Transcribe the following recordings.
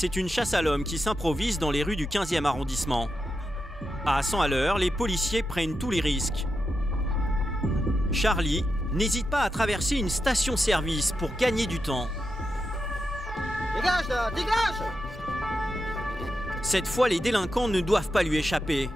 c'est une chasse à l'homme qui s'improvise dans les rues du 15e arrondissement. À 100 à l'heure, les policiers prennent tous les risques. Charlie n'hésite pas à traverser une station-service pour gagner du temps. Dégage là, dégage Cette fois, les délinquants ne doivent pas lui échapper.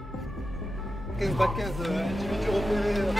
15 15, individu repéré. euh,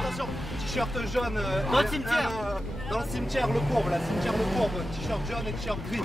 Attention, t-shirt jaune. euh, Dans le euh, cimetière. euh, Dans le cimetière, le courbe, là, cimetière, le courbe. T-shirt jaune et t-shirt gris.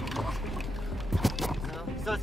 Passe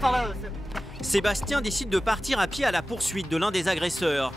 par là, Seb. Sébastien décide de partir à pied à la poursuite de l'un des agresseurs.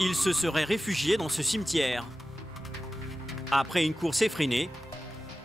Il se serait réfugié dans ce cimetière. Après une course effrénée,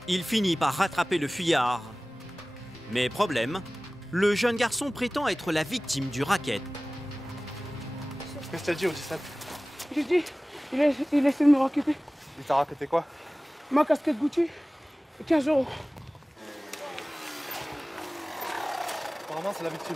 il finit par rattraper le fuyard. Mais problème, le jeune garçon prétend être la victime du racket. Qu'est-ce que t'as dit au 17 J'ai dit, il a, il a essayé de me raqueter. Il t'a raconté quoi? Ma casquette Gucci, 15 euros. Apparemment, c'est la victime.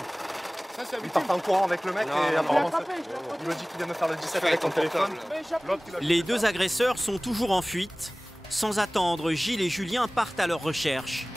Ça, c'est la victime. Il part en courant avec le mec et apparemment, attrapé, il me dit qu'il vient de faire le 17 avec ton téléphone. Les deux agresseurs sont toujours en fuite. Sans attendre, Gilles et Julien partent à leur recherche.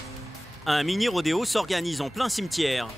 Un mini-rodéo s'organise en plein cimetière.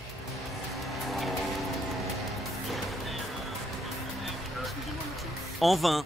En vain.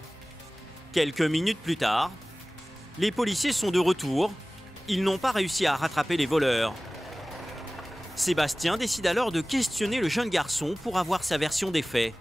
Quelques minutes plus tard, les policiers sont de retour. Ils n'ont pas réussi à rattraper les voleurs. Sébastien décide alors de questionner le jeune garçon pour avoir sa version des faits.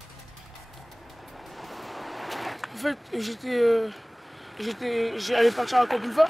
En fait, j'étais. euh, j'étais. J'allais partir à Boulevard.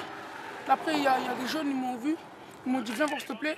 Après, il y, a il y a des jeunes, ils m'ont vu. Ils m'ont dit, viens voir, s'il te plaît.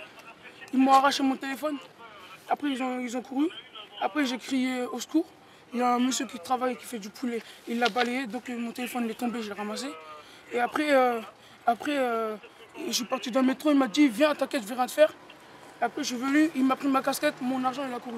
Ils m'ont arraché mon téléphone. Après, ils ont, ils ont couru. Après, j'ai crié au secours. Il y a un monsieur qui travaille, qui fait du poulet. Il l'a balayé, donc euh, mon téléphone est tombé, je l'ai ramassé. Et après, euh, après euh, je suis parti dans le métro, il m'a dit, viens, t'inquiète, je vais rien te faire. Après, je suis venu, il m'a pris ma casquette, mon argent, il a couru.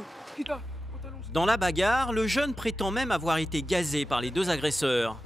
Dans la bagarre, le jeune prétend même avoir été gazé par les deux agresseurs.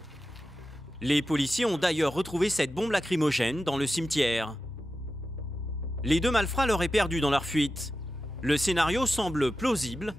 Les policiers ont d'ailleurs retrouvé cette bombe lacrymogène dans le cimetière. Les deux malfrats l'auraient perdu dans leur fuite. Le scénario semble plausible,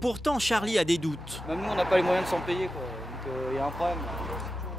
pourtant Charlie a des doutes. Même nous, on n'a pas les moyens de s'en payer, quoi. Donc, il y a un problème.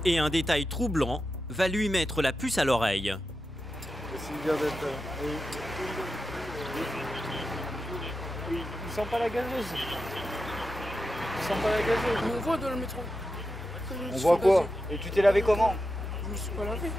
Et un détail troublant va lui mettre la puce à l'oreille. Ils pas la gazeuse. Ils sont pas la gazeuse. On voit dans le métro. On voit quoi. Et tu t'es lavé comment Je me suis pas lavé.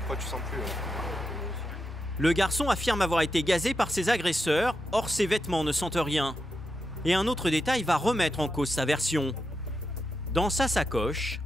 Pourquoi tu sens plus euh Le garçon affirme avoir été gazé par ses agresseurs, or ses vêtements ne sentent rien. Et un autre détail va remettre en cause sa version. Dans sa sacoche,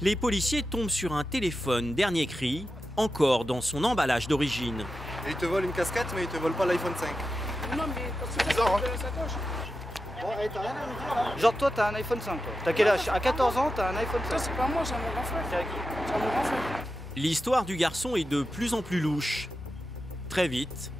les policiers tombent sur un téléphone dernier cri, encore dans son emballage d'origine. Et il te vole une casquette, mais il te vole pas l'iPhone 5. Non, mais que bizarre, hein. c'est la sacoche. Genre, toi, t'as un iPhone 5, toi. T'as quel âge? À 14 ans, t'as un iPhone Ça, 5. c'est pas moi, c'est. C'est C'est à mon grand frère. L'histoire du garçon est de plus en plus louche. Très vite,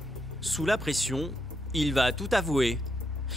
sous la pression, il va tout avouer.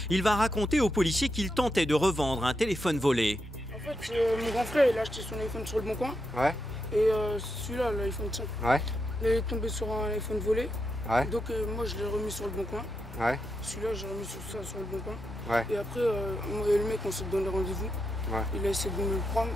Il va raconter aux policiers qu'il tentait de revendre un téléphone volé. En fait, euh, mon grand frère, il a acheté son iPhone sur le bon coin. Ouais. Et euh, celui-là, l'iPhone 5, Ouais. il est tombé sur un iPhone volé. Ouais. Donc, euh, moi, je l'ai remis sur le bon coin. Ouais. Celui-là, j'ai remis sur ça sur le bon coin. Ouais. Et après, euh, moi et le mec, on s'est donné rendez-vous. Ouais. Il a essayé de me le prendre.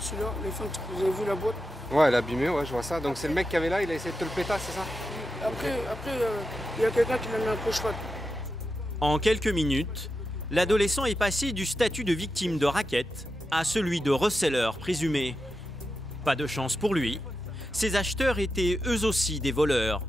Celui-là, l'iPhone, vous avez vu la boîte. Ouais, elle a abîmé, ouais, je vois ça. Donc c'est le mec qui avait là, il a essayé de te le péter, c'est ça? Après, après euh, il y a quelqu'un qui l'a mis un crochet. En quelques minutes, l'adolescent est passé du statut de victime de racket à celui de reseller présumé. Pas de chance pour lui. Ses acheteurs étaient eux aussi des voleurs.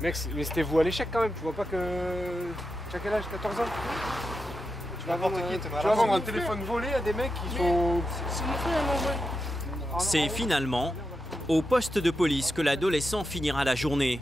Mec, c'est- mais c'était vous à l'échec quand même, tu vois pas que. Tu as quel âge 14 ans Tu vas vendre, qui, t'es tu vas vendre un téléphone volé à des mecs qui Mais- sont. C'est mon frère. C'est finalement au poste de police que l'adolescent finira la journée.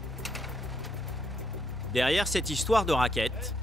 Derrière cette histoire de racket,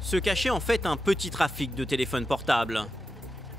se cachait en fait un petit trafic de téléphones portables.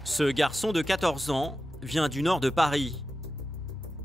Ce garçon de 14 ans vient du nord de Paris.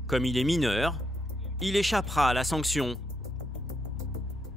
Comme il est mineur, il échappera à la sanction.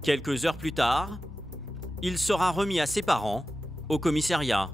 Quelques heures plus tard, il sera remis à ses parents au commissariat.